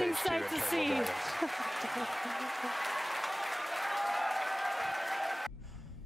amazing sight to see.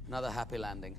Another happy landing.